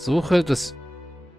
Suche des...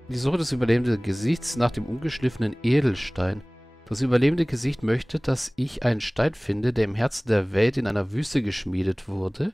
Die Suche des überlebenden Gesichts nach dem ungeschliffenen Edelstein. Das überlebende Gesicht möchte, dass ich einen Stein finde, der im Herzen der Welt in einer Wüste geschmiedet wurde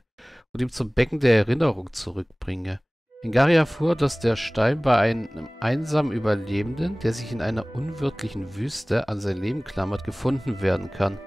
und ihm zum Becken der Erinnerung zurückbringe. Ingari erfuhr, dass der Stein bei einem einsamen Überlebenden, der sich in einer unwirtlichen Wüste an sein Leben klammert, gefunden werden kann.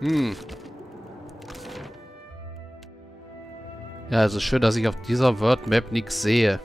Hm. Ja, also schön, dass ich auf dieser World Map nichts sehe.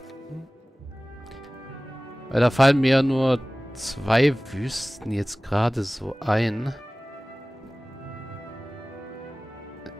Weil da fallen mir nur zwei Wüsten jetzt gerade so ein.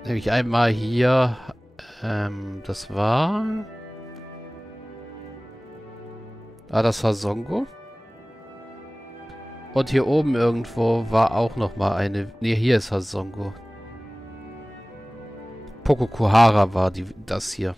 Nämlich einmal hier, ähm, das war... Ah, das war Songo. Und hier oben irgendwo war auch noch mal eine... Ne, hier ist Hasongo. Pokokuhara war die, das hier.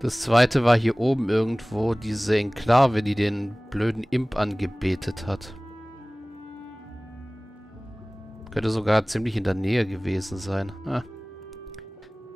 Das zweite war hier oben irgendwo diese Enklave, die den blöden Imp angebetet hat. Könnte sogar ziemlich in der Nähe gewesen sein. Ah.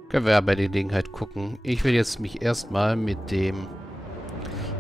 Können wir ja bei der Gelegenheit gucken. Ich will jetzt mich erstmal mit dem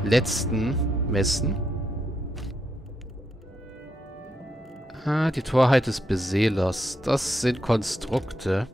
letzten messen. Ah, die Torheit des Beseelers. Das sind Konstrukte.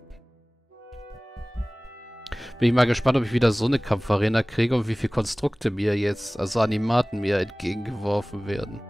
Bin ich mal gespannt, ob ich wieder so eine Kampfarena kriege und wie viele Konstrukte mir jetzt, also Animaten mir entgegengeworfen werden.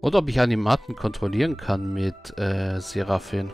Oder ob ich Animaten kontrollieren kann mit äh, Seraphin.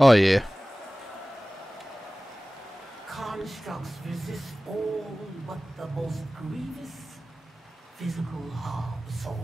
Oh je. Constructs resist all but the most grievous physical harm. So,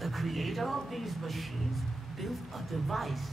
the creator of these machines built a device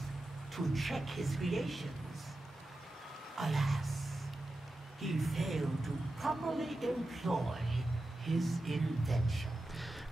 to check his creations. Alas, he failed to properly employ his invention.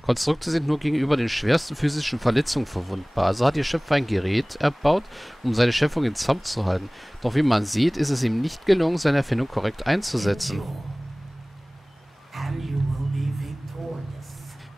Konstrukte sind nur gegenüber den schwersten physischen Verletzungen verwundbar. Also hat ihr Schöpfer ein Gerät erbaut, um seine Schöpfung in Zaum zu halten. Doch wie man sieht, ist es ihm nicht gelungen, seine Erfindung korrekt einzusetzen.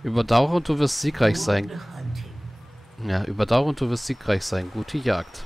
Überdauere und du wirst siegreich sein. Ja, überdauere und du wirst siegreich sein. Gute Jagd.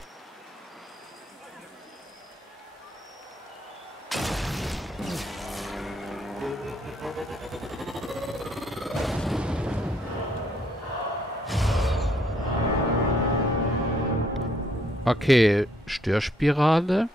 Okay, Störspirale.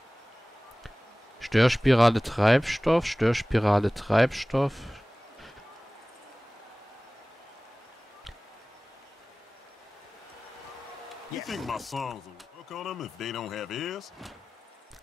Störspirale Treibstoff, Störspirale Treibstoff,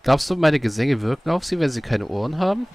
Glaubst du, meine Gesänge wirken auf sie, wenn sie keine Ohren haben?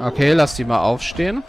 Okay, lass die mal aufstehen.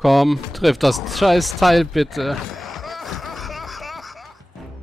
Komm, triff das scheiß Teil bitte.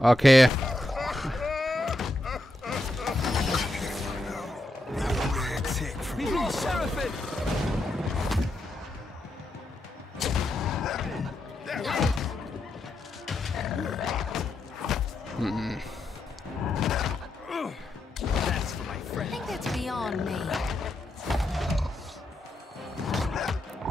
Okay.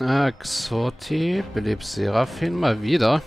Axoti, belebt Seraphin mal wieder.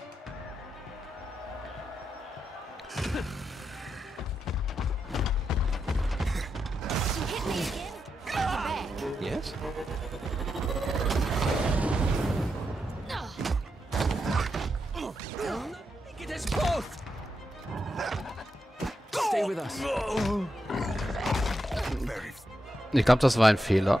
Ich glaube, das war ein Fehler.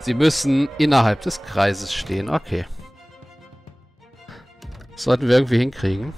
Sie müssen innerhalb des Kreises stehen. Okay. sollten wir irgendwie hinkriegen.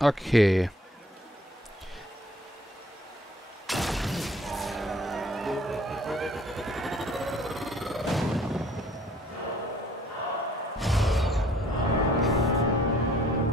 Okay.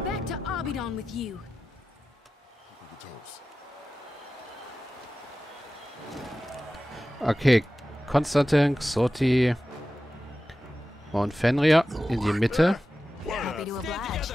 Back to Abidon with you. Okay. Konstantin, Xoti und Fenrir in die Mitte. Happy to oblige.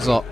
So.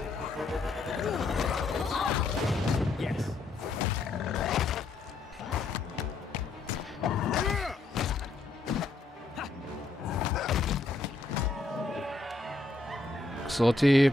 Xoti,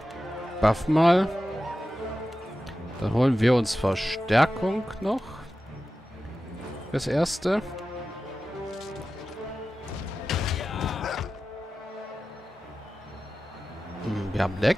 buff mal. Dann holen wir uns Verstärkung noch. Das erste. Wir haben Black.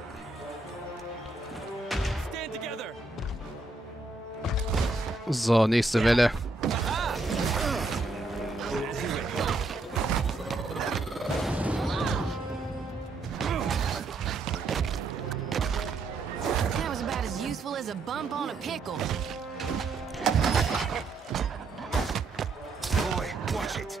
Boy, watch it.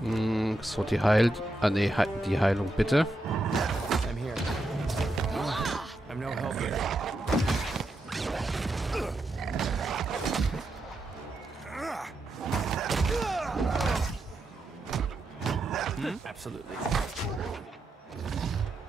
Hm, Xoti heilt. Ah, nee, hei- die Heilung bitte. Hmm? Absolutely.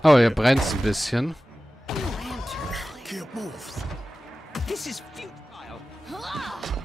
Oh, ihr brennt ein bisschen. This is futile.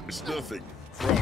It's nothing. Frog.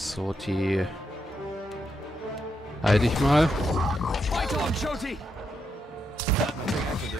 Hm, Xoti. Heil dich mal.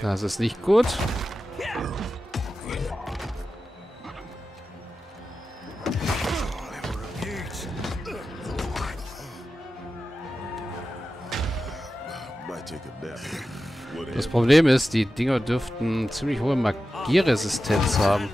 Das ist nicht gut. Das Problem ist, die Dinger dürften ziemlich hohe Magieresistenz haben.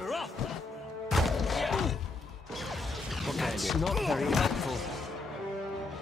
Not very helpful.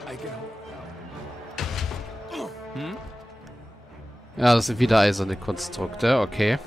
I can Ja, das sind wieder eiserne Konstrukte. Okay.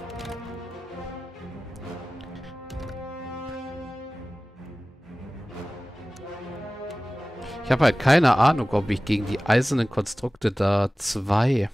Ich habe halt keine Ahnung, ob ich gegen die eisernen Konstrukte da zwei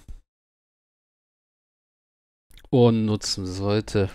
Ohren nutzen sollte.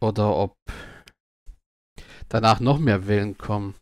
Oder ob danach noch mehr Wellen kommen.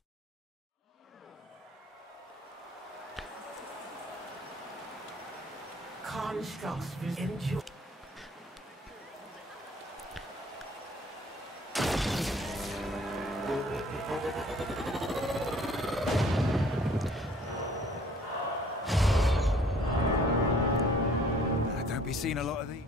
Don't be seeing a lot of these.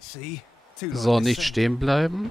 See? So, nicht stehen bleiben.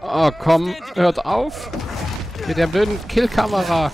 Oh, komm, hört auf. Mit der blöden Killkamera.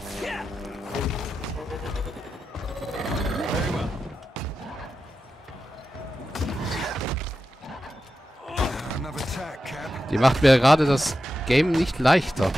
Die macht mir gerade das Game nicht leichter.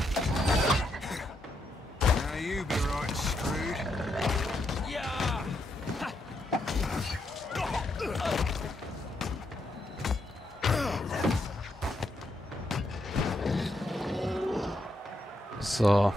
So.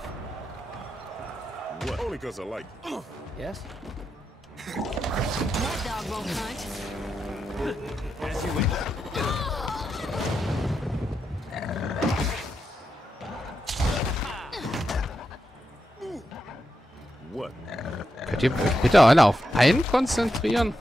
What? Only because I like you. Yes? That dog won't hunt. Könnt ihr euch bitte alle auf einen konzentrieren?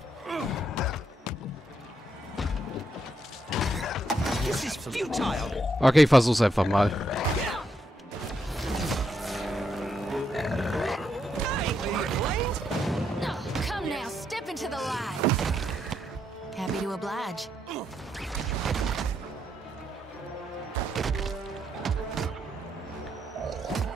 Okay, ich versuch's einfach mal.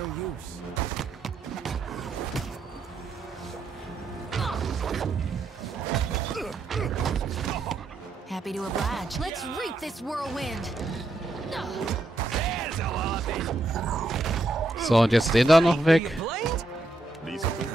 No use. Happy to oblige. Let's reap this whirlwind. So, und jetzt den da noch weg. Something?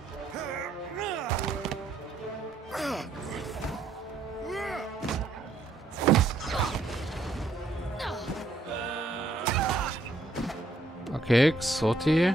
Cake, Soti.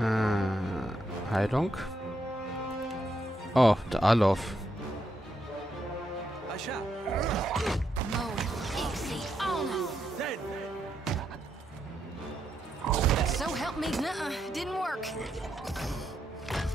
Uh, Heilung. Oh, der Alof. So help me, nuh didn't work.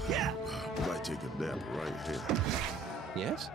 Yeah. Might take a nap right here. Yes?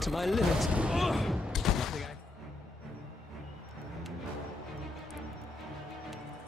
To my limit.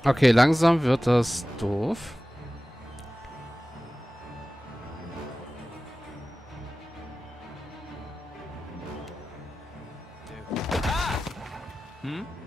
Okay, langsam wird das doof.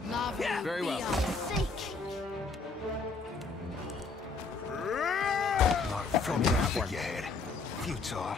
Love Very well. From that one. Futile.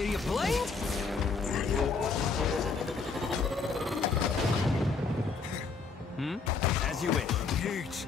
Are you blind? Hmm? As you wish. Ute.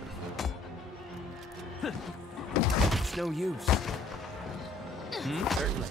It's no use. Hmm? Certainly.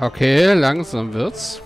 Okay, langsam wird's.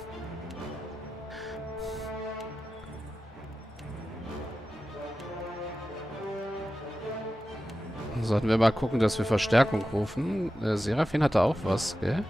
Sollten wir mal gucken, dass wir Verstärkung rufen. Äh, Seraphin hatte auch was, gell?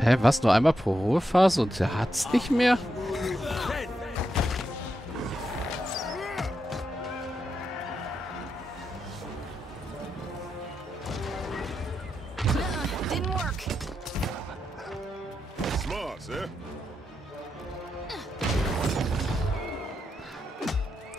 Hä, was? Nur einmal pro Ruhephase und der hat's nicht mehr? Nuh-uh. Didn't work. Smart, sir.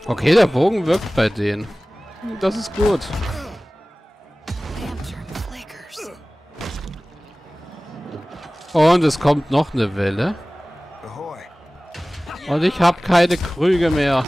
Okay, der Bogen wirkt bei denen. Das ist gut. Und es kommt noch eine Welle. Und ich habe keine Krüge mehr.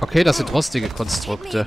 Okay, das sind rostige Konstrukte.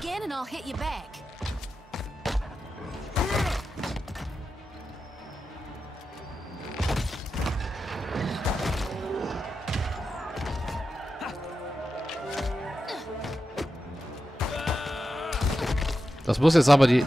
Das muss jetzt aber die...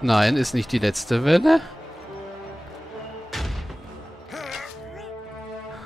Nein, ist nicht die letzte Welle.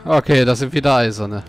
Okay, das sind wieder Eiserne.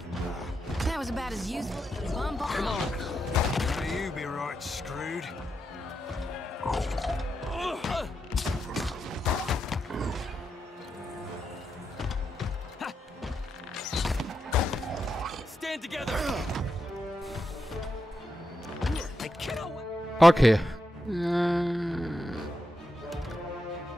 That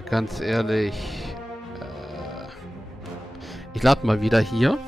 Ganz ehrlich. Äh, ich lade mal wieder hier.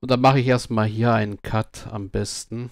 Und dann mache ich erstmal hier einen Cut am besten.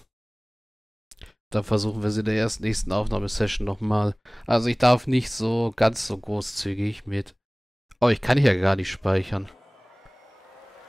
Dann versuchen wir es in der ersten nächsten Aufnahmesession nochmal. Also ich darf nicht so ganz so großzügig mit Oh, ich kann hier gar nicht speichern.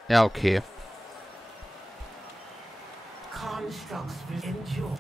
Ja, okay. Constructs will endure.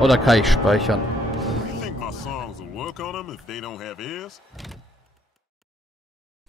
Oder kann ich speichern?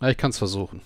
Ja, ich kann es versuchen.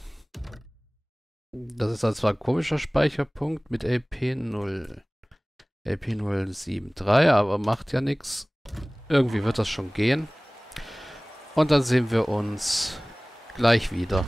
Das ist also zwar ein komischer Speicherpunkt mit LP0. LP073, aber macht ja nichts. Irgendwie wird das schon gehen. Und dann sehen wir uns gleich wieder.